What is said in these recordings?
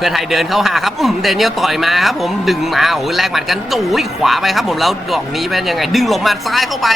พื่อไทยเดินเข้าหาครับอืมเดนิเอลต่อยมาครับผมดึงมาโอ้ยแลกหมัดกันโอ้ยขวาไปครับผมแล้วดอกนี้เป็นยังไง ดึงหลบมัดซ้ายเข้าไป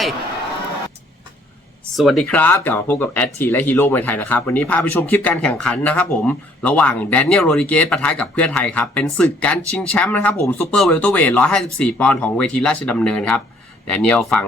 สวัสดีครับกลับมาพบกับแอดทีและฮีโร่มวยไทยนะครับ วันนี้พาไปชมคลิปการแข่งขันนะครับผม ระหว่างแดเนียลโรดิเกสปะทะกับเพื่อไทยครับ เป็นศึกการชิงแชมป์นะครับผมซูเปอร์เวลเตอร์เวท154 ปอนด์ของเวทีราชดำเนินครับแดเนียลฝั่ง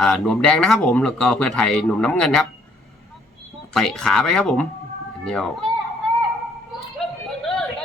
อ่านวมแดงนะครับผมแล้วก็เพื่อไทยหนุ่มน้ำเงินครับเตะขาไปครับผมแดเนียล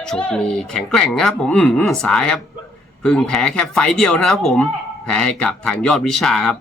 ชกมีแข็งแกร่งนะครับผมอืมสายครับเพิ่งแพ้แค่ไฟเดียวนะครับผม แพ้ให้กับทางยอดวิชาครับ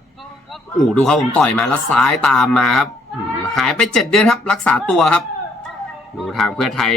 อู้ดูครับผมต่อยมาแล้วซ้ายตามมาครับหายไปเจ็ดเดือนครับ รักษาตัวครับ ดูทางเพื่อไทย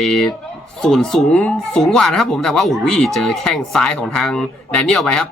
ส่วนสูงสูงกว่านะครับผมแต่ว่าโอ้ยเจอแข้งซ้ายของทางแดเนียลไปครับ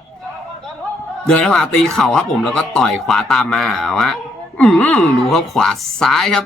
เดินเข้ามาตีเข่าครับผมแล้วก็ต่อยขวาตามมาเอาฮะอืมดูครับขวาซ้ายครับ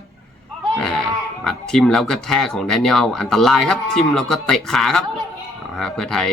ปัดทิมแล้วก็แทกของแดเนียลอันตรายครับ ทิมแล้วก็เตะขาครับเอาฮะเพื่อไทย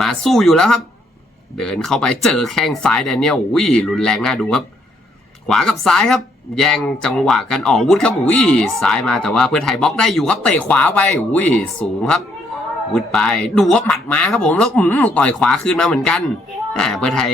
มาสู้อยู่แล้วครับ เดินเข้าไปเจอแข้งซ้ายแดเนียลอุ้ยรุนแรงน่าดูครับ ขวากับซ้ายครับ แย่งจังหวะกันออกวุธครับอุ้ยซ้ายมาแต่ว่าเพื่อไทยบล็อกได้อยู่ครับเตะขวาไปอุ้ยสูงครับวุดไปดูว่าหมัดมาครับผมแล้วอืมต่อยขวาคืนมาเหมือนกันอ่าเพื่อไทย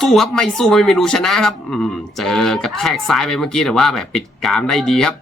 สู้ครับไม่สู้ไม่มีรูชนะครับ อืมเจอกระแทกซ้ายไปเมื่อกี้แต่ว่าแบบปิดกรามได้ดีครับ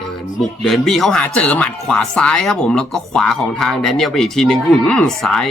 เดินบุกเดินบี้เขาหาเจอหมัดขวาซ้ายครับผมแล้วก็ขวาของทางแดเนียลไปอีกทีหนึ่งอื้อหือซ้าย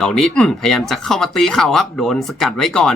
ดอกนี้พยายามจะเข้ามาตีเข่าครับ โดนสกัดไว้ก่อน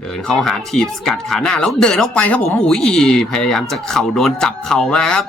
เดินเข้าหาถีบสกัดขาหน้า แล้วเดินเข้าไปครับผมอุ้ยพยายามจะเข่าโดนจับเข่ามาครับ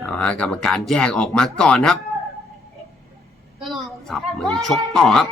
เอาฮะกรรมการแยกออกมาก่อนครับจับมือชกต่อครับ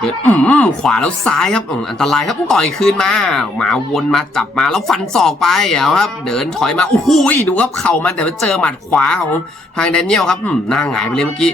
เดินอืมขวาแล้วซ้ายครับอืมอันตรายครับต่อยคืนมาหมาวนมาจับมาแล้วฟันศอกไปเอาครับ เดินถอยมาโอ้โหดูครับเข่ามันแต่ว่าเจอหมัดขวาของทางแดเนียลครับอืมหน้าหงายไปเลยเมื่อกี้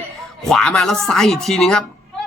ขวามาแล้วซ้ายอีกทีนึงครับ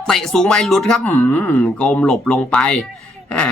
เตะสูงไปหลุดครับอืมกลมหลบลงไปอ่า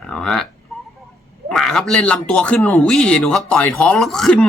เอาฮะมาครับเล่นลำตัวขึ้นอุ้ยดูครับต่อยท้องแล้วขึ้น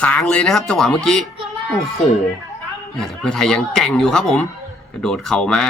คางเลยนะครับ จังหวะเมื่อกี้ โอ้โหแต่เพื่อไทยยังแก่งอยู่ครับผม กระโดดเข่ามา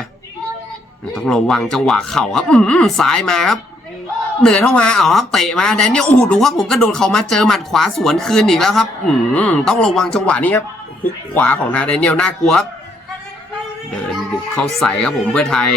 ต้องระวังจังหวะเข่าครับ อืมซ้ายมาครับ เดินเข้ามาอ๋อครับเตะมาแดนนี่โอ้ดูครับผมกระโดดเขามาเจอหมัดขวาสวนคืนอีกแล้วครับ อืมต้องระวังจังหวะนี้ครับฮุกขวาของทางแดเนียลน่ากลัวครับเดินบุกเข้าใส่ครับผมเพื่อไทย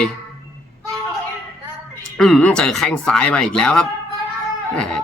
อืมเจอแข้งซ้ายมาอีกแล้วครับ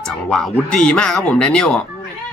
จังหวะวุฒดีมากครับผมแดเนียล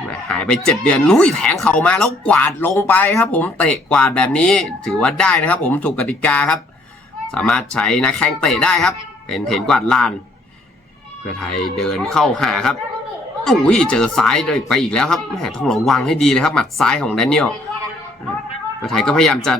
หมหายไปเจ็ดเดือนนุ้ยแทงเข่ามาแล้วกวาดลงไปครับ ผมเตะกวาดแบบนี้ถือว่าได้นะครับ ผมถูกกติกาครับ สามารถใช้นะแข้งเตะได้ครับ เป็นเทนกวาดลาน เพื่อไทยเดินเข้าหาครับอุ้ยเจอซ้ายไปอีกแล้วครับแหมต้องระวังให้ดีเลยครับ หมัดซ้ายของแดเนียลเพื่อไทยก็พยายามจะ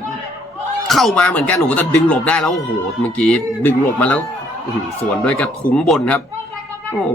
เข้ามาเหมือนกันหนูแต่ดึงหลบได้แล้วโอ้โหเมื่อกี้ดึงหลบมาแล้วอื้อหือสวนด้วยกระทุ้งบนครับ โอ้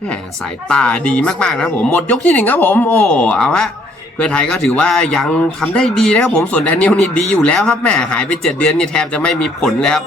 แหมสายตาดีมากๆนะผมหมดยกที่หนึ่งครับผม โอ้เอาฮะ เพื่อไทยก็ถือว่ายังทำได้ดีนะครับผมส่วนแดเนียลนี่ดีอยู่แล้วครับแม่หายไป 7 เดือนนี่แทบจะไม่มีผลแล้วครับ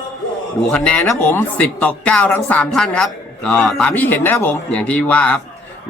ดูคะแนนนะผม 10 ต่อ 9 ทั้ง 3 ท่านครับก็ตามที่เห็นนะครับผมอย่างที่ว่าครับ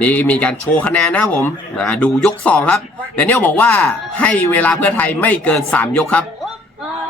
นี่มีการโชว์คะแนนนะครับผมมาดูยก 2 ครับแดเนียลบอกว่าให้เวลาเพื่อไทยไม่เกิน 3 ยกครับ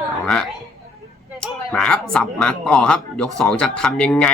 เอาฮะมาครับสับมาต่อครับ ยก 2 จะทำยังไง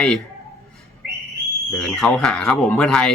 เดินเข้าหาครับผมเพื่อไทย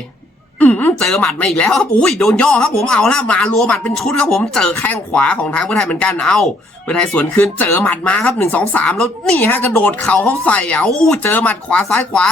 เจอหมัดมาอีกแล้วครับอุ้ยโดนย่อครับผมเอาละมารัวหมัดเป็นชุดครับผมเจอแข้งขวาของทางเพื่อไทยเหมือนกันเอาเพื่อไทยสวนคืนเจอหมัดมาครับหนึ่งสองสามแล้วนี่ฮะกระโดดเข่าเข้าใส่เอาอู้เจอหมัดขวาซ้ายขวา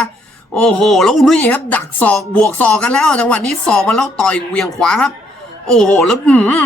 โอ้โห แล้วนี่ครับ ดักศอกบวกศอกกันแล้วจังหวะนี้ศอกมาแล้วต่อยเวียงขวาครับ โอ้โหแล้ว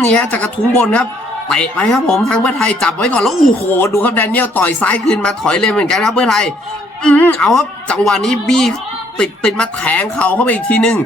นี่ฮะจากกระทุ้งบนครับเตะไปครับผมทางเพื่อไทยจับไว้ก่อนแล้วโอ้โหดูครับแดเนียลต่อยซ้ายคืนมาถอยเลยเหมือนกันครับเพื่อไทยอืมเอาครับจังหวะนี้บี้ติดติดมาแทงเข่าเข้าไปอีกทีหนึ่ง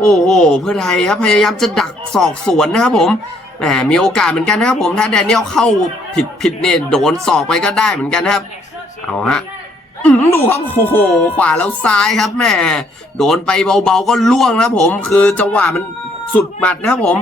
โอ้โห เพื่อไทยครับพยายามจะดักศอกสวนนะครับผมแหมมีโอกาสเหมือนกันนะครับผมถ้าแดเนียลเข้าผิดผิดเนี่ยโดนศอกไปก็ได้เหมือนกันนะครับ เอาฮะดูครับโอ้โห ขวาแล้วซ้ายครับแหมโดนไปเบาๆก็ล่วงนะผม คือจังหวะมันสุดหมัดนะครับผม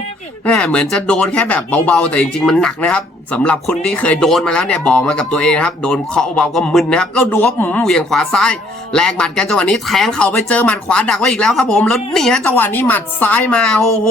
แหมเหมือนจะโดนแค่แบบเบาๆ แต่จริงๆมันหนักนะครับสำหรับคนที่เคยโดนมาแล้วเนี่ยบอกมากับตัวเองนะครับ โดนเคาะเบาๆก็มึนนะครับแล้วดูครับอืมเหวี่ยงขวาซ้ายแลกหมัดกันจังหวะนี้แทงเข่าไปเจอหมัดขวาดักไว้อีกแล้วครับผมแล้วนี่ฮะจังหวะนี้หมัดซ้ายมาโอ้โห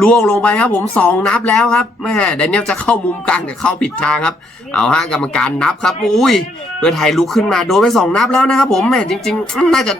ล่วงลงไปครับผมสองนับแล้วครับแม่แดเนียลจะเข้ามุมกลางแต่เข้าผิดทางครับ เอาฮะกรรมการนับครับอุ้ยเพื่อไทยลุกขึ้นมาโดนไปสองนับแล้วนะครับผมแม่จริง ๆ น่าจะ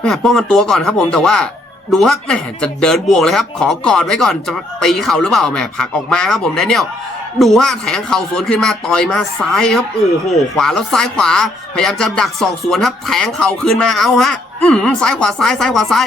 แม่ป้องกันตัวก่อนครับผมแต่ว่า ดูครับแหมจะเดินบวกเลยครับ ขอกอดไว้ก่อนจะตีเข่าหรือเปล่าแหมผลักออกมาครับผมแดเนียลดูว่าแทงเข่าสวนขึ้นมาต่อยมาซ้ายครับโอ้โห ขวาแล้วซ้ายขวา พยายามจะดักศอกสวนครับแทงเข่าขึ้นมาเอาฮะ อืมซ้ายขวาซ้ายซ้ายขวาซ้าย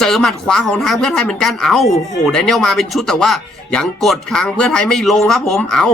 เจอหมัดขวาของทางเพื่อไทยเหมือนกันเอาโอ้โหแดเนียลมาเป็นชุดแต่ว่ายังกดทางเพื่อไทยไม่ลงครับผมเอา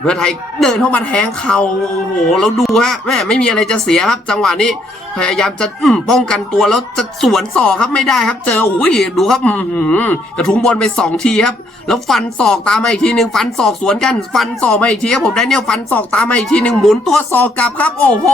เพื่อไทยเดินเข้ามาแทงเข่าโอ้โหแล้วดูฮะแม่ไม่มีอะไรจะเสียครับ จังหวะนี้พยายามจะอืป้องกันตัวแล้วจะสวนศอกครับไม่ได้ครับ เจอโอ้ยดูครับอือหือกระทุ้งบนไปสองทีครับ แล้วฟันศอกตามมาอีกทีหนึ่งฟันศอกสวนกัน ฟันศอกมาอีกทีครับผมแดเนียลฟันศอกตามมาอีกทีหนึ่งหมุนตัวศอกกลับครับ โอ้โห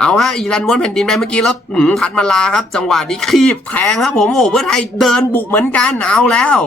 เอาฮะอีรันม้วนแผ่นดินไปเมื่อกี้แล้วหืมขัดมาลาครับ จังหวะนี้คีบแทงครับผมโอ้เพื่อไทยเดินบุกเหมือนกันเอาแล้ว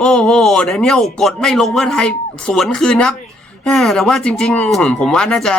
โอ้โหแดเนียลกดไม่ลงเพื่อไทยสวนคืนครับ แต่ว่าจริง ๆ ผมว่าน่าจะ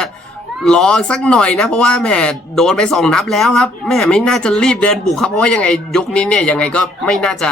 รอสักหน่อยนะ เพราะว่าแหมโดนไปสองนับแล้วครับแหมไม่น่าจะรีบเดินบุกครับเพราะว่ายังไงยกนี้เนี่ยยังไงก็ไม่น่าจะ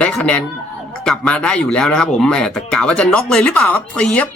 ได้คะแนนกลับมาได้อยู่แล้วนะครับผมแหมแต่กล่าวว่าจะน็อกเลยหรือเปล่าครับตีครับ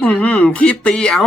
คีบตีเอา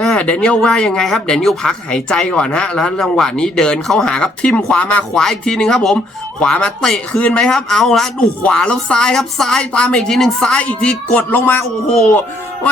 อ่าแดเนียลว่ายังไงครับแดเนียลพักหายใจก่อนฮะแล้วจังหวะนี้เดินเข้าหาครับทิมขวามาขวาอีกทีหนึ่งครับผม ขวามาเตะคืนไหมครับ เอาละดูขวาแล้วซ้ายครับซ้ายตามอีกทีหนึ่งซ้ายอีกทีกดลงมาโอ้โหแหม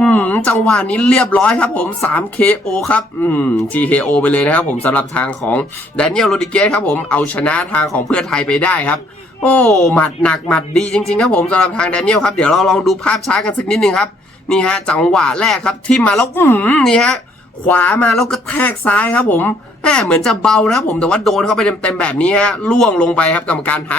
อืมจังหวะนี้เรียบร้อยครับผม 3 KO ครับ อืม TKO ไปเลยนะครับผมสำหรับทางของแดเนียลโรดิเกสครับผมเอาชนะทางของเพื่อไทยไปได้ครับ โอ้หมัดหนักหมัดดีจริง ๆ ครับผมสำหรับทางแดเนียลครับเดี๋ยวเราลองดูภาพช้ากันสักนิดนึงครับ นี่ฮะ จังหวะแรกครับที่มาแล้วอืมนี่ฮะ ขวามาแล้วก็แทกซ้ายครับผมแหมเหมือนจะเบานะครับผมแต่ว่าโดนเข้าไปเต็มๆแบบนี้ฮะล่วงลงไปครับกรรมการท้า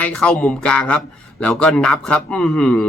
ยเข้ามุมกลางครับ แล้วก็นับครับ อือหือ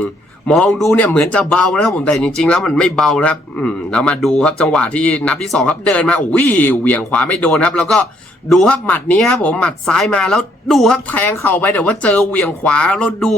มองดูเนี่ยเหมือนจะเบานะครับผมแต่จริง ๆ แล้วมันไม่เบานะครับ อืมแล้วมาดูครับจังหวะที่นับที่สองครับเดินมาโอ้ยเหวี่ยงขวาไม่โดนครับ แล้วก็ดูครับหมัดนี้ครับผมหมัดซ้ายมาแล้วดูครับแทงเข่าไปแต่ว่าเจอเหวี่ยงขวาแล้วดู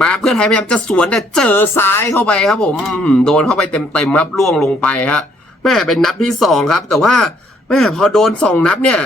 มาเพื่อไทยพยายามจะสวนแต่เจอซ้ายเข้าไปครับ ผมอืมโดนเข้าไปเต็มๆครับล่วงลงไปฮะแม่เป็นนับที่สองครับ แต่ว่าแม่พอโดนสองนับเนี่ย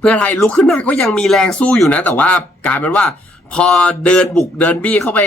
เพื่อไทยลุกขึ้นมาก็ยังมีแรงสู้อยู่นะ แต่ว่ากลายเป็นว่า พอเดินบุกเดินบี้เข้าไป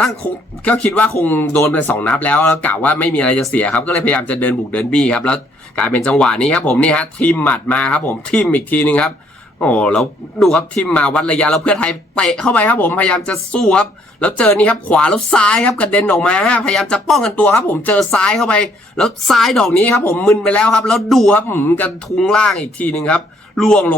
ตั้งคงก็คิดว่าคงโดนไปสองนับแล้วแล้วกะว่าไม่มีอะไรจะเสียครับ ก็เลยพยายามจะเดินบุกเดินบี้ครับ แล้วกลายเป็นจังหวะนี้ครับผมนี่ฮะทิมหมัดมาครับ ผมทิมอีกทีนึงครับ โอ้แล้วดูครับทิมมาวัดระยะแล้วเพื่อไทยเตะเข้าไปครับ ผมพยายามจะสู้ครับ แล้วเจอนี่ครับขวาแล้วซ้ายครับกระเด็นออกมาฮะพยายามจะป้องกันตัวครับ ผมเจอซ้ายเข้าไป แล้วซ้ายดอกนี้ครับ ผมมึนไปแล้วครับ แล้วดูครับหืมกันทุงล่างอีกทีหนึ่งครับ ล่วงล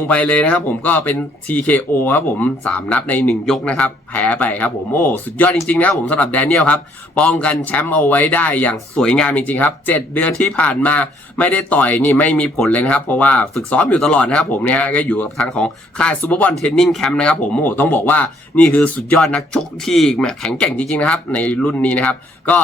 งไปเลยนะครับผมก็เป็น TKO ครับผมสามนับในหนึ่งยกนะครับ แพ้ไปครับผม โอ้ สุดยอดจริงๆนะครับผมสำหรับแดเนียลครับ ป้องกันแชมป์เอาไว้ได้อย่างสวยงามจริงๆครับเจ็ดเดือนที่ผ่านมาไม่ได้ต่อยนี่ไม่มีผลเลยนะครับ เพราะว่าฝึกซ้อมอยู่ตลอดนะครับผมเนี่ยก็อยู่กับทางของค่ายซูเปอร์บอลเทรนนิ่งแคมป์นะครับผมโอ้ต้องบอกว่านี่คือสุดยอดนักชกที่แข็งแกร่งจริงๆนะครับในรุ่นนี้นะครับก็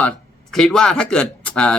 คิดว่าถ้าเกิด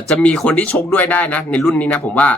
จะมีคนที่ชกด้วยได้นะ ในรุ่นนี้นะผมว่า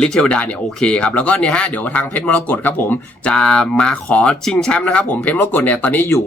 ลิเทลดาเนี่ยโอเคครับ แล้วก็เนี่ยฮะเดี๋ยวทางเพชรมรกตครับผมจะมาขอชิงแชมป์นะครับผมเพชรมรกตเนี่ยตอนนี้อยู่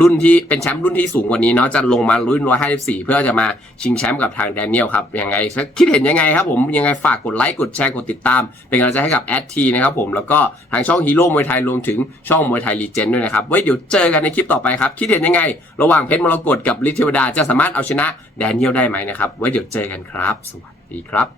รุ่นที่เป็นแชมป์รุ่นที่สูงกว่านี้เนาะจะลงมารุ่น 154 เพื่อจะมาชิงแชมป์กับทางแดเนียลครับยังไงคิดเห็นยังไงครับผมยังไงฝากกดไลค์กดแชร์กดติดตาม เป็นกำลังใจให้กับแอดทีนะครับผมแล้วก็ทางช่องฮีโร่มวยไทยรวมถึงช่องมวยไทยรีเจนด้วยนะครับไว้เดี๋ยวเจอกันในคลิปต่อไปครับคิดเห็นยังไง ระหว่างเพชรมรกตกับลิเทวดาจะสามารถเอาชนะแดเนียลได้ไหมนะครับไว้เดี๋ยวเจอกันครับ สวัสดีครับ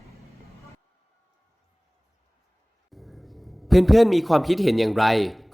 เพื่อนๆมีความคิดเห็นอย่างไร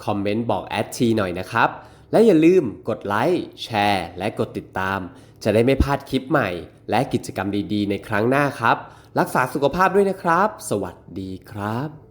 คอมเมนต์บอกแอดทีหน่อยนะครับ และอย่าลืมกดไลค์แชร์และกดติดตาม จะได้ไม่พลาดคลิปใหม่ และกิจกรรมดีๆ ในครั้งหน้าครับ รักษาสุขภาพด้วยนะครับ สวัสดีครับ